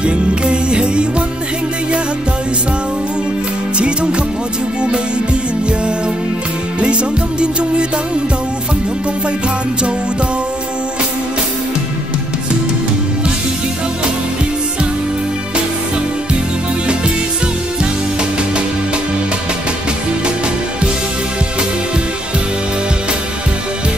仍记起温馨的一对手始终给我照顾未变样。理想今天终于等到分享光辉盼做到。